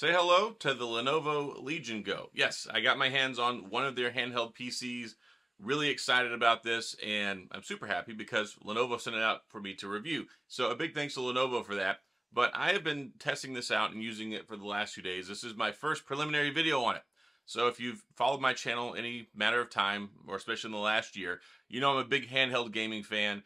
Say hello to the Lenovo Legion Go. Yes, I got my hands on one of their handheld PCs. Really excited about this, and I'm super happy because Lenovo sent it out for me to review. So a big thanks to Lenovo for that. But I have been testing this out and using it for the last few days. This is my first preliminary video on it. So if you've followed my channel any matter of time, or especially in the last year, you know I'm a big handheld gaming fan,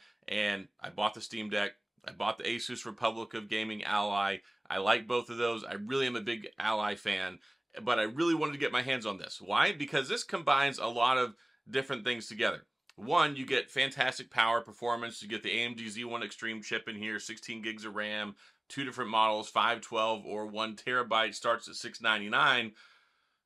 and I bought the Steam Deck. I bought the Asus Republic of Gaming Ally. I like both of those. I really am a big Ally fan, but I really wanted to get my hands on this. Why? Because this combines a lot of different things together. One, you get fantastic power performance. You get the AMD Z1 Extreme chip in here, 16 gigs of RAM, two different models, 512 or one terabyte, starts at 699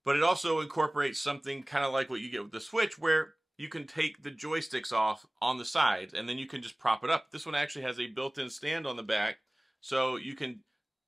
but it also incorporates something kind of like what you get with the Switch where you can take the joysticks off on the sides and then you can just prop it up. This one actually has a built-in stand on the back so you can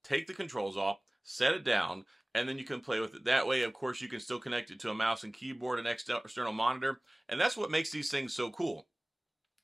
take the controls off, set it down, and then you can play with it. That way, of course, you can still connect it to a mouse and keyboard and external monitor, and that's what makes these things so cool.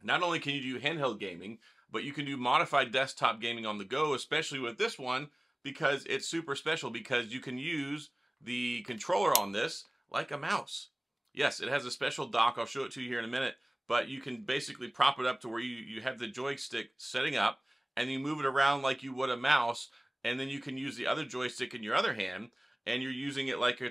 Not only can you do handheld gaming, but you can do modified desktop gaming on the go, especially with this one, because it's super special because you can use the controller on this like a mouse. Yes, it has a special dock. I'll show it to you here in a minute. But you can basically prop it up to where you, you have the joystick setting up and you move it around like you would a mouse. And then you can use the other joystick in your other hand and you're using it like a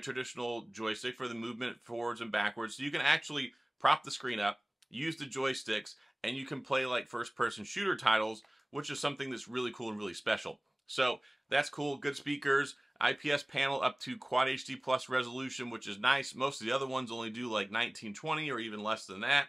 traditional joystick for the movement forwards and backwards. So you can actually prop the screen up, use the joysticks, and you can play like first person shooter titles, which is something that's really cool and really special. So that's cool. Good speakers. IPS panel up to Quad HD plus resolution, which is nice. Most of the other ones only do like 1920 or even less than that.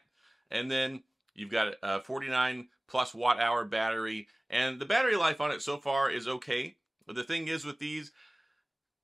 And then you've got a 49 plus watt hour battery. And the battery life on it so far is okay. But the thing is with these,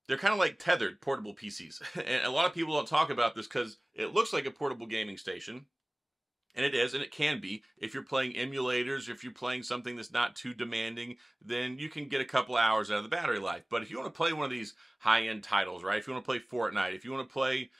they're kind of like tethered portable PCs. and a lot of people don't talk about this because it looks like a portable gaming station. And it is, and it can be. If you're playing emulators, if you're playing something that's not too demanding, then you can get a couple hours out of the battery life. But if you want to play one of these high-end titles, right? If you want to play Fortnite, if you want to play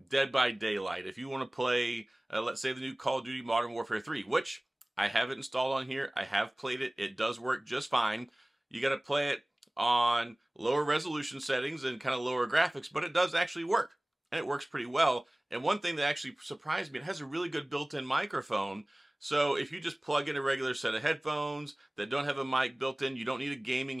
Dead by Daylight, if you want to play, uh, let's say, the new Call of Duty Modern Warfare 3, which I have it installed on here. I have played it. It does work just fine. You got to play it on lower resolution settings and kind of lower graphics, but it does actually work and it works pretty well. And one thing that actually surprised me, it has a really good built-in microphone. So if you just plug in a regular set of headphones that don't have a mic built in, you don't need a gaming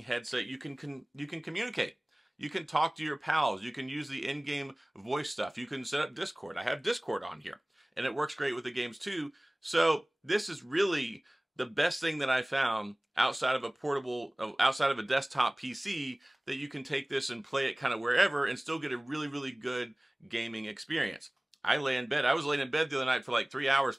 headset, you can, can you can communicate. You can talk to your pals. You can use the in-game voice stuff. You can set up Discord. I have Discord on here and it works great with the games too. So this is really the best thing that I found outside of a portable, uh, outside of a desktop PC that you can take this and play it kind of wherever and still get a really, really good gaming experience. I lay in bed. I was laying in bed the other night for like three hours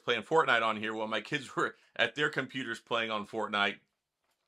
playing Fortnite on here while my kids were at their computers playing on Fortnite,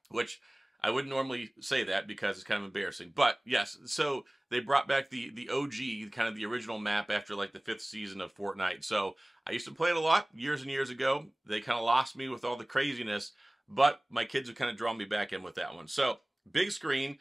which I wouldn't normally say that because it's kind of embarrassing. But yes, so they brought back the the OG, kind of the original map after like the fifth season of Fortnite. So I used to play it a lot years and years ago. They kind of lost me with all the craziness, but my kids have kind of drawn me back in with that one. So big screen,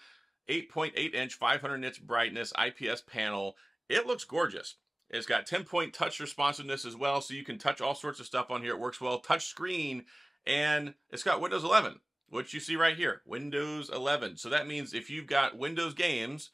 8.8 inch, 500 nits brightness, IPS panel. It looks gorgeous. It's got 10 point touch responsiveness as well, so you can touch all sorts of stuff on here. It works well. Touch screen, and it's got Windows 11 which you see right here, Windows 11. So that means if you've got Windows games,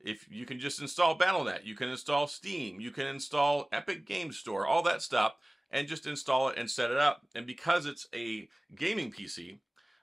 if you can just install Battle.net, you can install Steam, you can install Epic Game Store, all that stuff, and just install it and set it up. And because it's a gaming PC,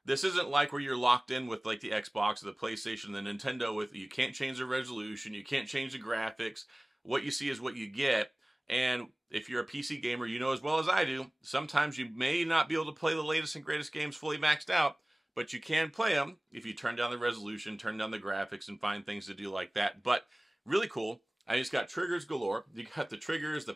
this isn't like where you're locked in with like the Xbox or the PlayStation, the Nintendo with you can't change the resolution, you can't change the graphics. What you see is what you get. And if you're a PC gamer, you know as well as I do, sometimes you may not be able to play the latest and greatest games fully maxed out but you can play them if you turn down the resolution, turn down the graphics, and find things to do like that. But really cool. I just got triggers galore. You got the triggers, the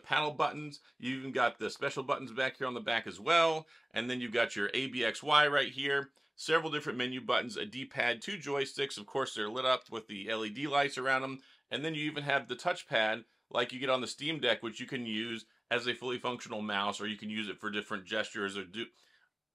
paddle buttons. You even got the special buttons back here on the back as well. And then you've got your ABXY right here. Several different menu buttons, a D-pad, two joysticks. Of course, they're lit up with the LED lights around them. And then you even have the touchpad like you get on the Steam Deck, which you can use as a fully functional mouse, or you can use it for different gestures or do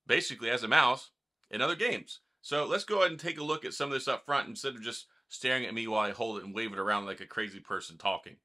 basically as a mouse, in other games. So let's go ahead and take a look at some of this up front instead of just staring at me while I hold it and wave it around like a crazy person talking.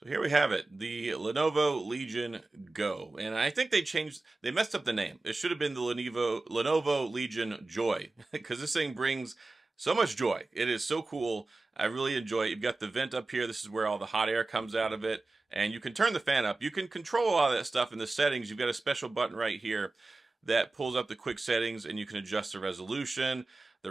So here we have it, the Lenovo Legion Go. And I think they changed, they messed up the name. It should have been the Lenovo, Lenovo Legion Joy because this thing brings so much joy. It is so cool. I really enjoy it. You've got the vent up here. This is where all the hot air comes out of it. And you can turn the fan up. You can control all that stuff in the settings. You've got a special button right here that pulls up the quick settings and you can adjust the resolution. The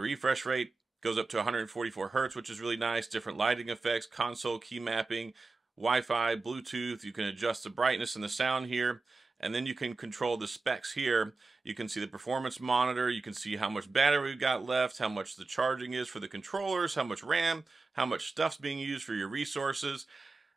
refresh rate goes up to 144 hertz, which is really nice. Different lighting effects, console key mapping, Wi-Fi, Bluetooth. You can adjust the brightness and the sound here. And then you can control the specs here. You can see the performance monitor. You can see how much battery we've got left, how much the charging is for the controllers, how much RAM, how much stuff's being used for your resources.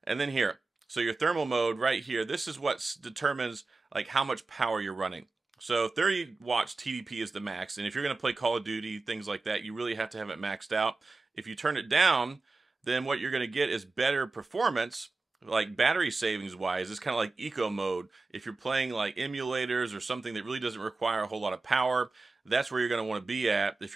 And then here, so your thermal mode right here, this is what determines like how much power you're running. So 30 watts TDP is the max. And if you're going to play Call of Duty, things like that, you really have to have it maxed out. If you turn it down, then what you're going to get is better performance like battery savings wise, it's kind of like eco mode. If you're playing like emulators or something that really doesn't require a whole lot of power, that's where you're going to want to be at. If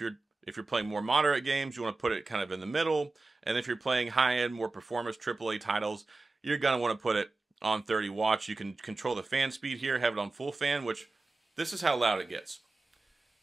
you're if you're playing more moderate games, you want to put it kind of in the middle. And if you're playing high end, more performance AAA titles, you're going to want to put it on 30 watts. You can control the fan speed here, have it on full fan, which this is how loud it gets.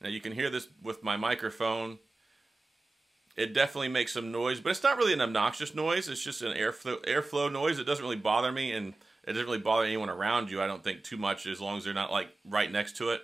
Now you can hear this with my microphone. It definitely makes some noise, but it's not really an obnoxious noise. It's just an airflow airflow noise. It doesn't really bother me, and it doesn't really bother anyone around you. I don't think too much, as long as they're not like right next to it.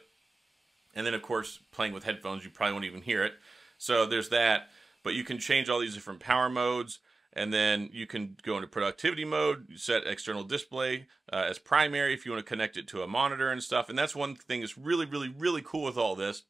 And then, of course, playing with headphones, you probably won't even hear it. So there's that. But you can change all these different power modes, and then you can go into productivity mode. Set external display uh, as primary if you want to connect it to a monitor and stuff. And that's one thing that's really, really, really cool with all this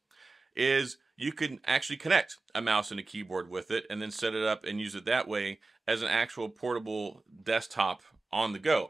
is you can actually connect a mouse and a keyboard with it and then set it up and use it that way as an actual portable desktop on the go.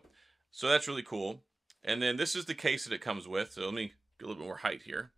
So that's really cool. And then this is the case that it comes with. So let me get a little bit more height here.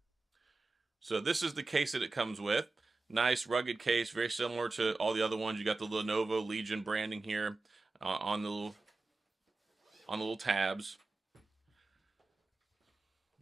So this is the case that it comes with. Nice rugged case, very similar to all the other ones. You got the Lenovo Legion branding here uh, on the little, on the little tabs.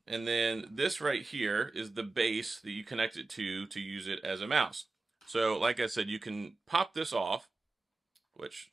And then this right here is the base that you connect it to to use it as a mouse. So like I said, you can pop this off, which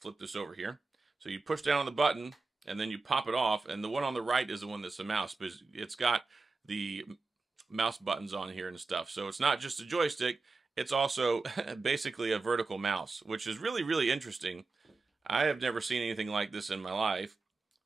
flip this over here. So you push down on the button and then you pop it off. And the one on the right is the one that's a mouse, but it's got the mouse buttons on here and stuff. So it's not just a joystick, it's also basically a vertical mouse, which is really, really interesting. I have never seen anything like this in my life.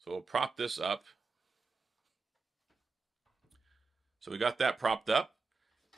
So we'll prop this up so we got that propped up.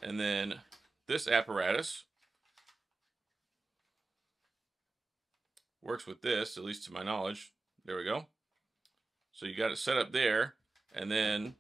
And then this apparatus works with this, at least to my knowledge. There we go. So you got it set up there, and then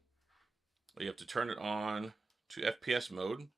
you have to turn it on to FPS mode.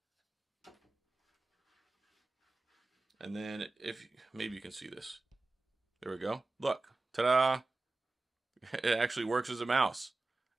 And then if, maybe you can see this. There we go. Look, ta-da. It actually works as a mouse.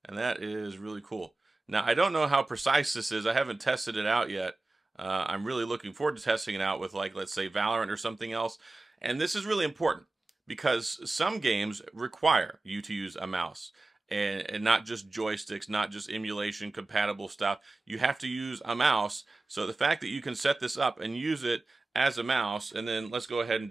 And that is really cool. Now, I don't know how precise this is. I haven't tested it out yet. Uh, I'm really looking forward to testing it out with, like, let's say Valorant or something else. And this is really important because some games require you to use a mouse and, and not just joysticks, not just emulation compatible stuff. You have to use a mouse. So the fact that you can set this up and use it as a mouse, and then let's go ahead and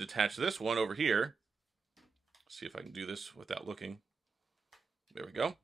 detach this one over here. See if I can do this without looking. There we go.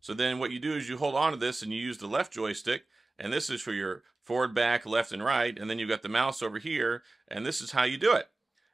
So then what you do is you hold on to this and you use the left joystick, and this is for your forward, back, left, and right, and then you've got the mouse over here, and this is how you do it.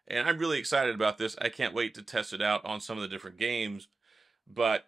And I'm really excited about this. I can't wait to test it out on some of the different games. But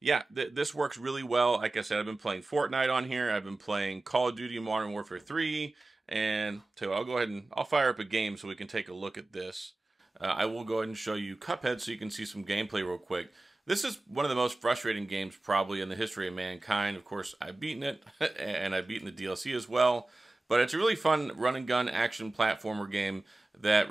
yeah, th this works really well. Like I said, I've been playing Fortnite on here. I've been playing Call of Duty Modern Warfare 3. And so I'll go ahead and I'll fire up a game so we can take a look at this. Uh, I will go ahead and show you Cuphead so you can see some gameplay real quick. This is one of the most frustrating games probably in the history of mankind. Of course, I've beaten it, and I've beaten the DLC as well. But it's a really fun run and gun action platformer game that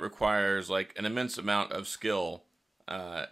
requires like an immense amount of skill uh,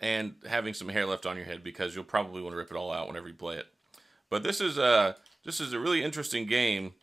and having some hair left on your head because you'll probably want to rip it all out whenever you play it. But this is a this is a really interesting game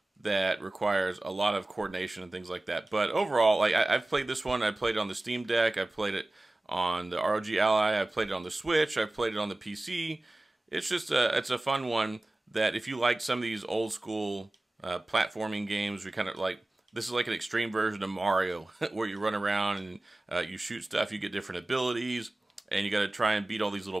that requires a lot of coordination and things like that. But overall, like I, have played this one. I played it on the Steam Deck. I played it on the ROG Ally. I played it on the Switch. I played it on the PC. It's just a it's a fun one that if you like some of these old school uh, platforming games, we kind of like this is like an extreme version of Mario where you run around and uh, you shoot stuff, you get different abilities, and you got to try and beat all these little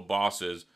bosses.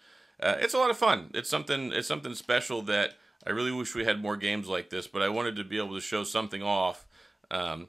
Uh, it's a lot of fun. It's something it's something special that I really wish we had more games like this, but I wanted to be able to show something off um,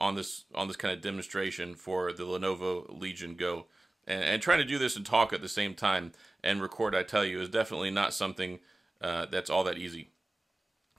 on this on this kind of demonstration for the Lenovo Legion Go. And, and trying to do this and talk at the same time and record, I tell you, is definitely not something uh, that's all that easy.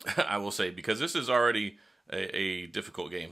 I will say, because this is already a, a difficult game.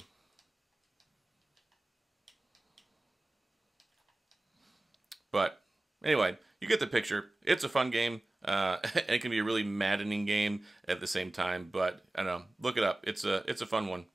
But anyway, you get the picture. It's a fun game. Uh, it can be a really maddening game at the same time, but I don't know. Look it up. It's a it's a fun one.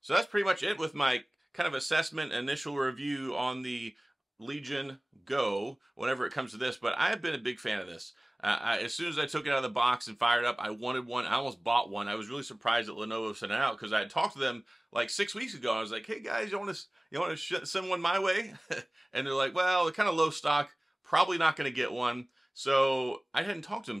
So that's pretty much it with my kind of assessment initial review on the Legion Go whenever it comes to this, but I have been a big fan of this. I, as soon as I took it out of the box and fired up, I wanted one. I almost bought one. I was really surprised that Lenovo sent it out because I had talked to them like six weeks ago. I was like, "Hey guys, you want to you want to send one my way?" and they're like, "Well, they're kind of low stock. Probably not going to get one." So I hadn't talked to them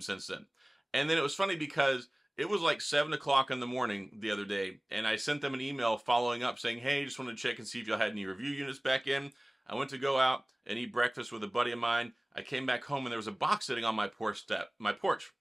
since then. And then it was funny because it was like seven o'clock in the morning the other day, and I sent them an email following up saying, "Hey, just wanted to check and see if y'all had any review units back in." I went to go out and eat breakfast with a buddy of mine. I came back home and there was a box sitting on my porch step, my porch,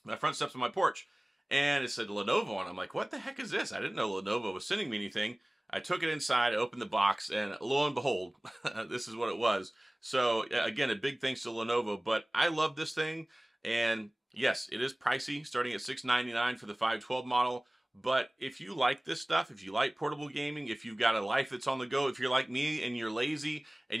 my front steps of my porch, and it said Lenovo on. I'm like, what the heck is this? I didn't know Lenovo was sending me anything. I took it inside, opened the box, and lo and behold, this is what it was. So again, a big thanks to Lenovo. But I love this thing, and yes, it is pricey, starting at 699 for the 512 model. But if you like this stuff, if you like portable gaming, if you've got a life that's on the go, if you're like me and you're lazy and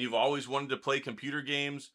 you've always wanted to play computer games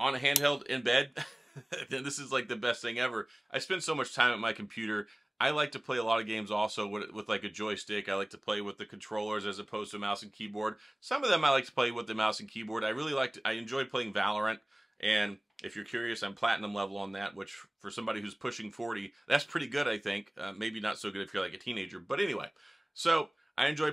on a handheld in bed, then this is like the best thing ever. I spend so much time at my computer. I like to play a lot of games also with, with like a joystick. I like to play with the controllers as opposed to mouse and keyboard. Some of them I like to play with the mouse and keyboard. I really like to, I enjoy playing Valorant and if you're curious, I'm platinum level on that, which for somebody who's pushing 40, that's pretty good, I think. Uh, maybe not so good if you're like a teenager. But anyway, so I enjoy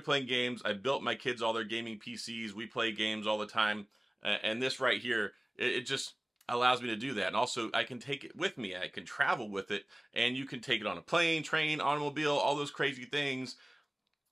playing games. I built my kids all their gaming PCs. We play games all the time. Uh, and this right here, it, it just allows me to do that. And also, I can take it with me. I can travel with it. And you can take it on a plane, train, automobile, all those crazy things.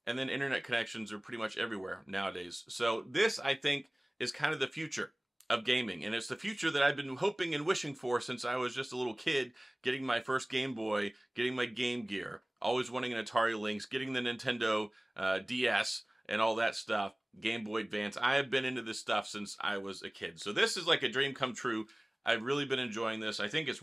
And then internet connections are pretty much everywhere nowadays. So this, I think, is kind of the future of gaming. And it's the future that I've been hoping and wishing for since I was just a little kid, getting my first Game Boy, getting my Game Gear, always wanting an Atari Lynx, getting the Nintendo uh, DS and all that stuff, Game Boy Advance. I have been into this stuff since I was a kid. So this is like a dream come true. I've really been enjoying this. I think it's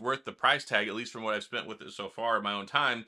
worth the price tag, at least from what I've spent with it so far in my own time.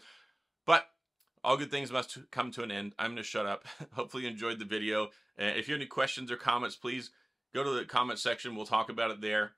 But all good things must come to an end. I'm going to shut up. Hopefully you enjoyed the video. Uh, if you have any questions or comments, please Go to the comment section. We'll talk about it there.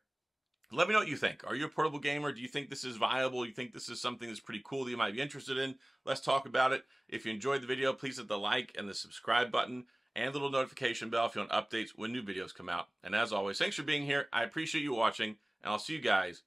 Let me know what you think. Are you a portable gamer? Do you think this is viable? You think this is something that's pretty cool that you might be interested in? Let's talk about it. If you enjoyed the video, please hit the like and the subscribe button and the little notification bell if you want updates when new videos come out. And as always, thanks for being here. I appreciate you watching, and I'll see you guys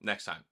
next time.